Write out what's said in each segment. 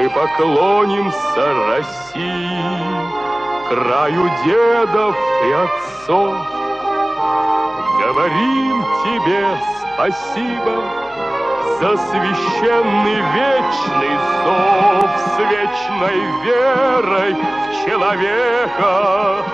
Мы поклонимся России, краю дедов и отцов. Говорим тебе спасибо за священный вечный зов с вечной верой в человека.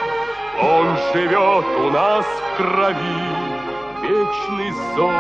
Он живет у нас в крови, вечный зов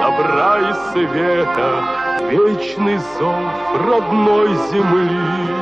добра и света, вечный зов родной земли.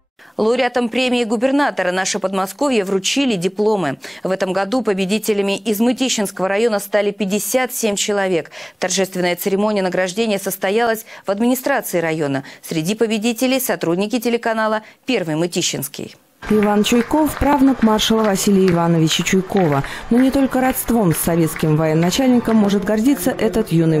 Лауреатам премии губернатора «Наше Подмосковье» вручили дипломы. В этом году победителями из Мытищинского района стали 57 человек. Торжественная церемония награждения состоялась в администрации района. Среди победителей – сотрудники телеканала «Первый Мытищинский». Иван Чуйков – правнук маршала Василия Ивановича Чуйкова. Но не только родством с советским военачальником может гордиться этот юный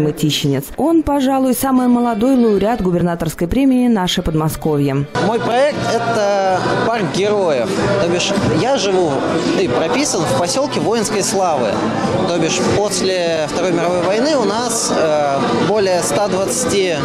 мытищенец. Он, пожалуй, самый молодой лауреат губернаторской премии «Наше Подмосковье». Мой проект – это парк героев. То бишь, я живу и прописан в поселке Воинской Славы. То бишь, после Второй мировой войны у нас э, более 120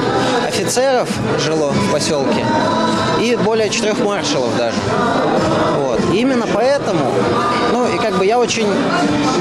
офицеров жило в поселке и более четырех маршалов даже. Вот. Именно поэтому, ну и как бы я очень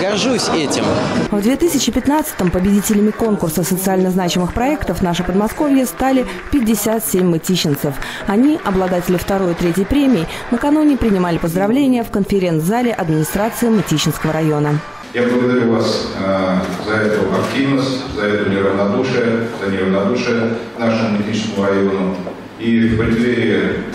горжусь этим. В 2015-м победителями конкурса социально значимых проектов «Наше Подмосковье» стали 57 мытищенцев. Они, обладатели второй и третьей премий, накануне принимали поздравления в конференц-зале администрации Мытищинского района. Я благодарю вас э, за эту активность, за это неравнодушие, за неравнодушие нашему Мытищинскому району и в преддверии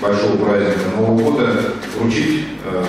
большого праздника Нового года вручить э,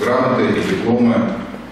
грамоты и дипломы,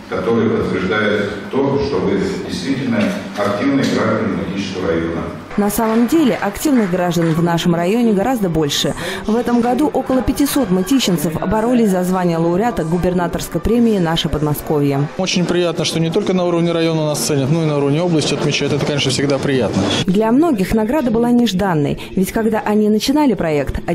которые подтверждают то, что вы действительно активный гражданин Магического района. На самом деле активных граждан в нашем районе гораздо больше. В этом году около 500 мытищенцев боролись за звание лауреата губернаторской премии «Наше Подмосковье». Очень приятно, что не только на уровне района нас ценят, но и на уровне области отмечают. Это, конечно, всегда приятно. Для многих награда была нежданной, ведь когда они начинали проект, о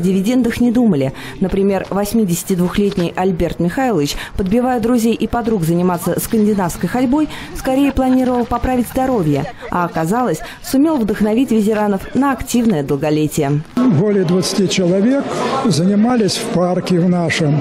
дивидендах не думали. Например, 82-летний Альберт Михайлович, подбивая друзей и подруг заниматься скандинавской ходьбой, скорее планировал поправить здоровье, а оказалось, сумел вдохновить пригласить ветеранов на активное долголетие. Более 20 человек занимались в парке в нашем.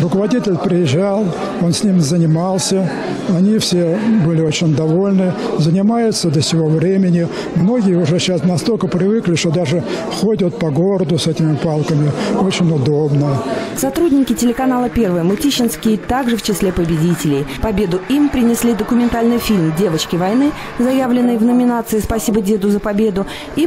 Руководитель приезжал, он с ним занимался. Они все были очень довольны, занимаются до сего времени. Многие уже сейчас настолько привыкли, что даже ходят по городу с этими палками. Очень удобно. Сотрудники телеканала «Первый» Мутищинский также в числе победителей. Победу им принесли документальный фильм «Девочки войны», заявленный в номинации «Спасибо деду за победу», и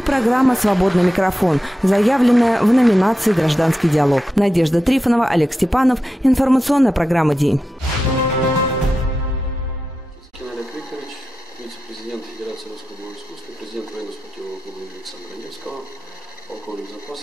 программа «Свободный микрофон», заявленная в номинации «Гражданский диалог». Надежда Трифонова, Олег Степанов. Информационная программа «День».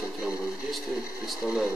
Ветеран боевых действий. Представляю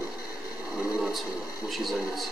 номинацию «Лучи завицы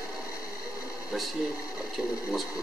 России. Оттенок Москвы».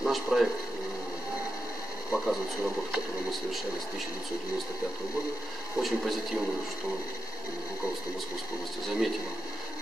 Наш проект э, показывает всю работу, которую мы совершали с 1995 года. Очень позитивно, что руководство Московской области заметило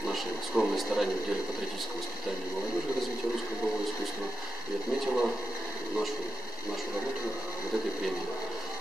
наши скромные старания в деле патриотического воспитания молодежи и развития русского боевого искусства и отметила нашу, нашу работу вот этой премии.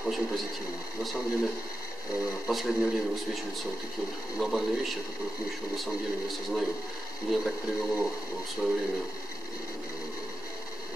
Очень позитивно. На самом деле, Э, в последнее время высвечиваются вот такие вот глобальные вещи, которых мы еще на самом деле не осознаем. Меня так привело в свое время,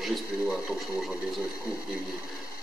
жизнь привела о том, что можно организовать клуб имени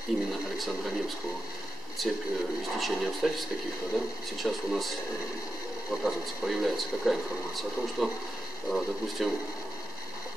именно Александра Немского, цепь э, истечения обстоятельств каких-то, да, сейчас у нас, э, оказывается, появляется какая информация о том, что, допустим,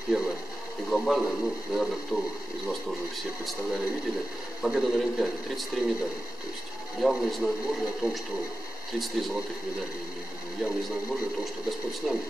первое, и глобальное, ну, наверное, кто из вас тоже все представляли, видели, победа на Олимпиаде, 33 медали, то есть явный знак Божий о том, что 33 золотых медали, я имею в виду, явный знак Божий о том, что Господь с нами.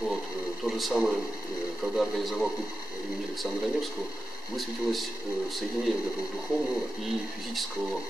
Вот. Э, то же самое, э, когда организовал клуб имени Александра Невского, высветилось э, соединение вот этого духовного и физического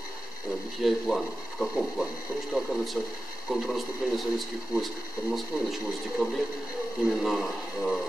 бытия и плана. В каком плане? Потому что, оказывается, контрнаступление советских войск под Москвой началось в декабре, именно э,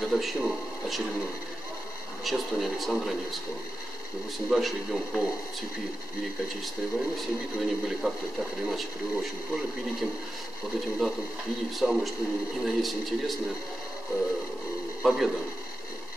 годовщину очередную чествования Александра Невского. Допустим, дальше идем по цепи Великой Отечественной войны. Все битвы они были как-то так или иначе приурочены тоже к великим вот этим датам. И самое, что ни на есть интересное, э, победа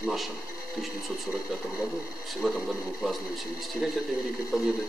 наша 1945 году, в этом году мы празднуем 70-летие этой Великой Победы,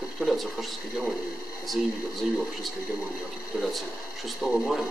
капитуляция фашистской Германии заявила, заявила фашистская Германия о капитуляции 6 мая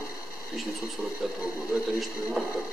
1945 года. Это не что иное, как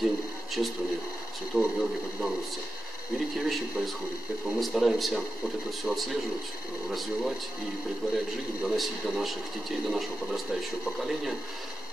день чествования святого Георгия Победоносца. Великие вещи происходят, поэтому мы стараемся вот это все отслеживать, развивать и притворять жизнь, доносить до наших детей, до нашего подрастающего поколения.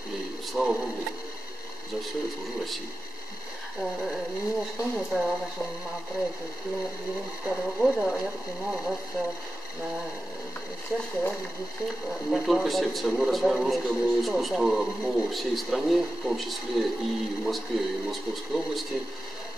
И слава Богу, за все я служу России. Э, мне вспомнилось о вашем проекте 1995 года, я понимаю, у вас э, секция детей. Не только секция, мы развиваем русское боевое искусство по всей стране, в том числе и в Москве, и в Московской области.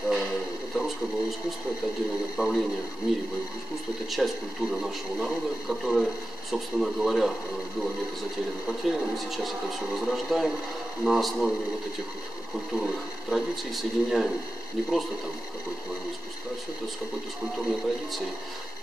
Э, это русское боевое искусство, это отдельное направление в мире боевых искусств, это часть культуры нашего народа, которая, собственно говоря, э, была где-то затеряна, потеряна. Мы сейчас это все возрождаем на основе вот этих вот культурных традиций, соединяем не просто там какое-то боевое искусство, а все это с какой-то с культурной традицией,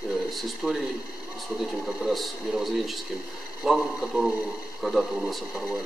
э, с историей, с вот этим как раз мировоззренческим планом, которого когда-то у нас оторвали.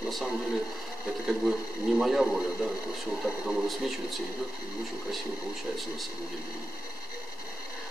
И на самом деле это как бы не моя воля, да, это все вот так вот оно высвечивается идет, и очень красиво получается на самом деле.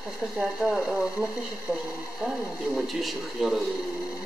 А скажите, а это э, в Матищах тоже есть, правильно? И в Матищах я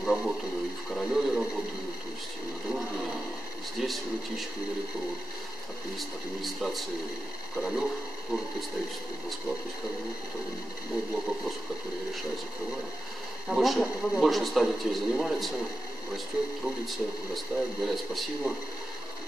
работаю, и в Королеве работаю, то есть и на Дружбе, и здесь, в Матищах недалеко, от администрации Королев тоже представительство Москва, то есть как бы это мой блок вопросов, который я решаю, закрываю. А больше, больше ста детей занимается, растет, трудится, вырастает, говорят спасибо,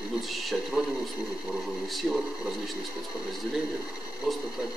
идут защищать Родину, служат в вооруженных силах, в различных спецподразделениях. Просто так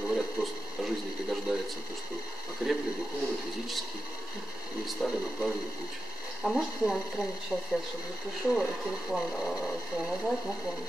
говорят, просто о жизни пригождается то, что окрепли духовно, физически и стали на правильный путь. А можете нам прямо сейчас, я запишу, телефон э, свой назвать, напомню?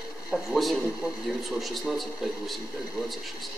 8 916 585 26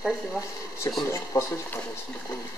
Спасибо. Секундочку, послушайте, пожалуйста, секундочку.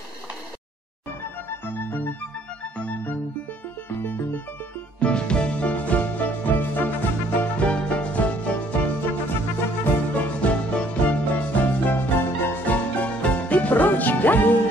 прочь гони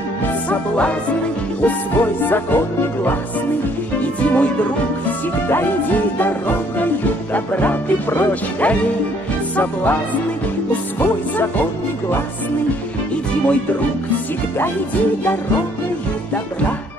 соблазны, усвой закон негласный. Иди, мой друг, всегда иди дорогою добра, ты прочь гони соблазны, усвой закон негласный. Иди, мой друг, всегда иди дорогою добра.